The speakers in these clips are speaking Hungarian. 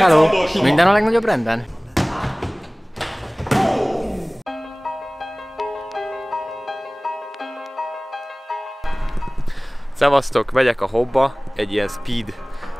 Hello! Minden a legnagyobb rendben? Szevasztok, megyek a hobba egy ilyen speed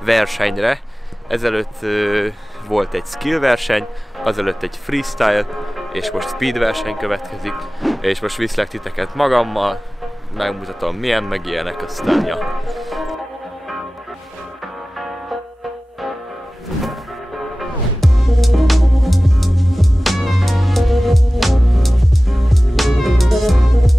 versenyre. Ezelőtt ö, volt egy skill verseny, azelőtt egy freestyle, és most speed verseny következik, és most viszlek titeket magammal, megmutatom milyen, meg ilyenek, aztán ja.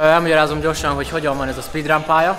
Elmagyarázom gyorsan, hogy hogyan van ez a speedrun pálya.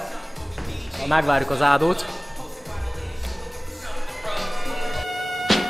Megvárjuk az ádót.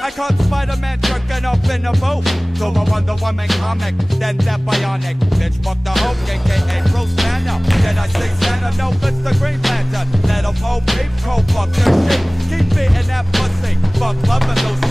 I caught Spider-Man jerking up in a boat. So I Wonder Woman comic, then that bionic. Bitch, fuck the Hulk, aka Bruce Banner. Then I say Santa, no, it's the Green Lantern. Let them all peep, cold fuck their shit. Keep beating that pussy, fuck loving Lucy.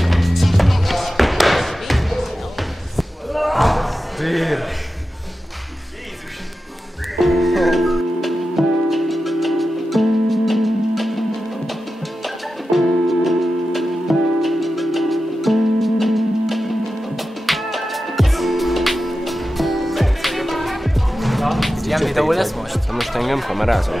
Ilyen videó lesz most? Most engem kamerázol?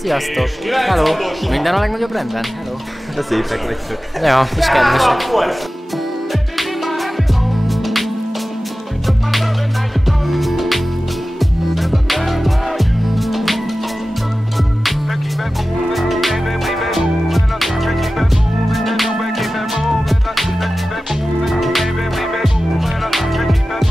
Sziasztok! Hello! Minden a legnagyobb rendben? Hello! De szépek vagytok. Ja, és kedvesek.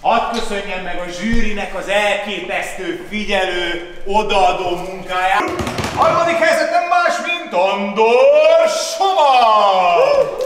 Hadd köszönjem meg a zsűrinek az elképesztő figyelő, odaadó munkáját. Harmadik helyzet nem más, mint Andor Soma!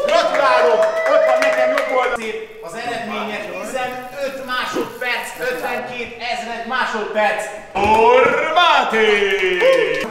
Gratulálok! Ott van nekem jobb oldal. Szép Az eredmények 15 másodperc, 52 ezred másodperc. Ormáté!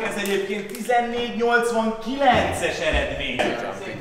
Ez egyébként 14.89-es eredmény.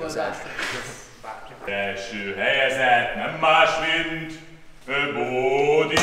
az első. Helyezett nem más, mint Bódi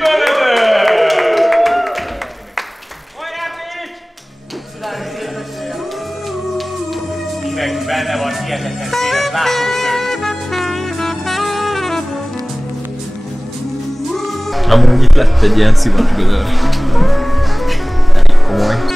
Benedek! Mindenki benne van, hihetetlen széles látószög. Amúgy itt lett egy ilyen szivacsgödör. Elég komoly.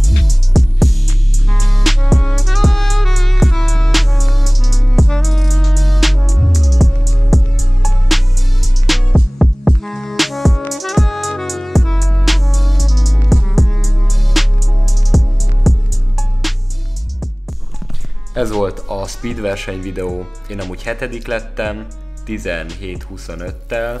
Ez volt a speed verseny videó. Én amúgy hetedik lettem, 17-25-tel.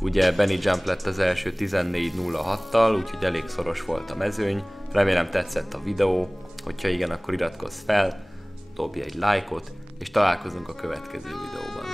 Ugye Benny Jump lett az első 14-06-tal, úgyhogy elég szoros volt a mezőny. Remélem tetszett a videó, hogyha igen, akkor iratkozz fel, dobj egy lájkot, és találkozunk a következő videóban.